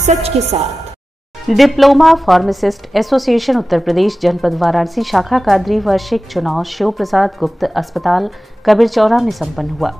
सच के साथ। Diploma pharmacist association Uttar Pradesh जनपद वाराणसी शाखा का द्विवार्षिक चुनाव शिव प्रसाद गुप्त अस्पताल कबीर चौरा में संपन्न हुआ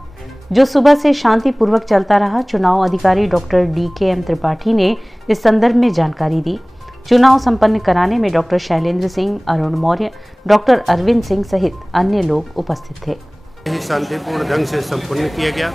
जो सुबह से शांतिपूर्वक चलता रहा। चुनाव अधिकारी doctor D K M Tripathi ने इस संदर्भ में जानकारी दी। चुनाव संपन्न कराने में डॉक्टर शैलेंद्र सिंह अरुण मौर्य डॉक्टर अरविंद सिंह सहित अन्य लोग उपस्थित थे। शांतिपूर्ण ढंग से संपन्न किया गया।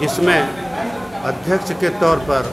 जिसमें अध्यक्ष के तौर पर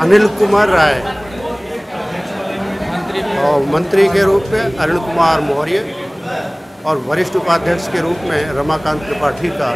अनिल कुमार राय। और मंत्री के रूप में अरुण कुमार मौर्य और वरिष्ठ उपाध्यक्ष के रूप में रमाकांत त्रिपाठी का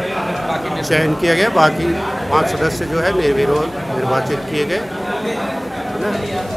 चयन किया गया। बाकी पाँच सदस्य जो है निर्विरोध निर्वाचित किए गए।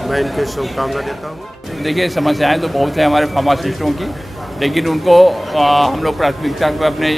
मैं इनके शुभकामना देता हूँ। देखिए समस्याएँ तो बहुत है हमारे फार्मासिस्टों की लेकिन उनको आ, हम लोग प्राथमिकता पे अपने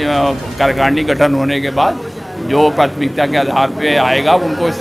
कार्यकारिणी गठन होने के बाद जो प्राथमिकता के आधार पे आएगा, उनको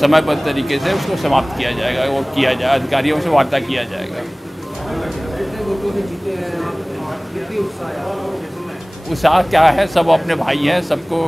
समयबद्ध तरीके से उसको समाप्त किया जाएगा और किया जाए अधिकारियों से वार्ता किया जाएगा। उत्साह क्या है? सब अपने भाई हैं, सबको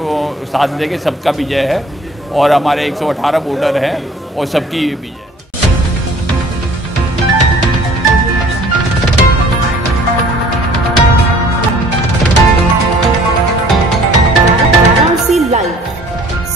साथ लेके सबका विजय है और हमारे 118 वोटर हैं और सबकी विजय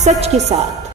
सच के साथ।